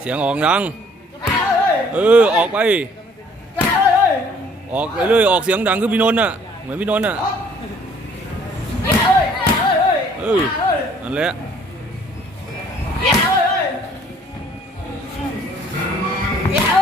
เสียงออกดัง เออ ออกไป ออกไปเลยออกเสียงดังคือพี่นนท์น่ะ เหมือนพี่นนท์น่ะ เออนั่นแหละเ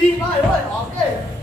đi bài ơi ok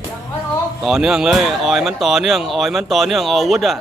dạ bài ơi ต่อเนื่องเลยออยมันต่อเนื่องออยมันต่อเนื่องออวุธอะ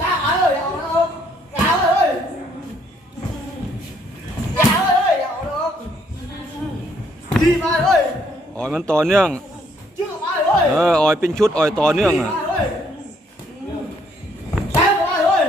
dạ ơi dạ ơi dạ ơi dạ ơi dạ ơi đi bài ơi ออยมันต่อเนื่อง chứ cả bài ơi เออออยเป็นชุดออยต่อเนื่อง đi อะ bài ơi dạ bài ơi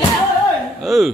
dạ ơi เออ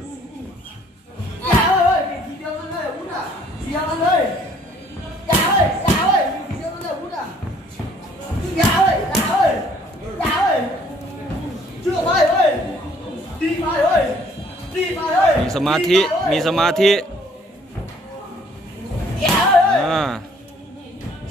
มีสมาธิ มีสมาธิ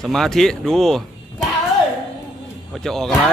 สมาธิดูว่าจะออกอะไร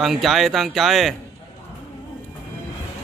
ตั้งใจตั้งใจ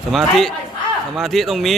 สมาธิ สมาธิต้องมี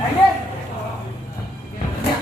Đánh đi Nè,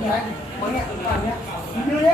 nè, mở nhẹ, mở nhẹ Như đi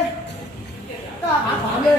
Các bạn khoảng phản đi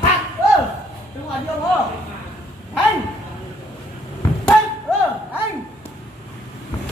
Phản, ừ Đừng vô thôi Đánh Đánh, ừ, đánh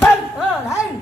Đánh, ừ, đánh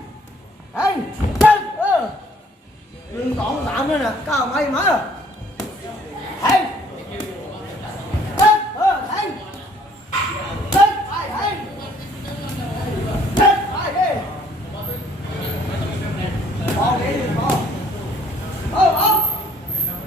Đánh, đánh, ừ Đừng nữa nè, cao mày má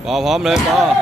ơi, gà ơi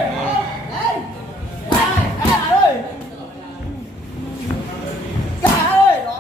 Gà ơi, gà ơi, gà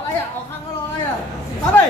ơi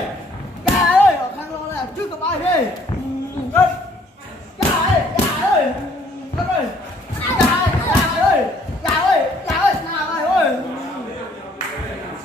ơi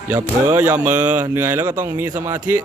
อย่าเผลออย่าเมอเหนื่อยแล้วก็ต้องมีสมาธิ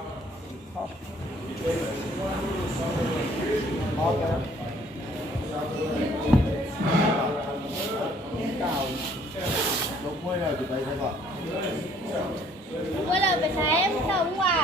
เมื่อเราไปใช้สองว่า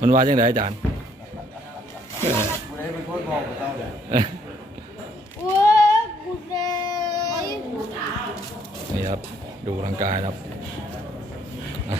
มันว่าจังไดอาจารย์เออว้ากูเลยนี่ครับ ดูร่างกายครับอะ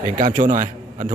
เบ่งกล้ามโชว์หน่อยพันโท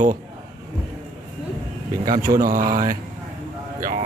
เบ่งกล้ามโชว์หน่อยยา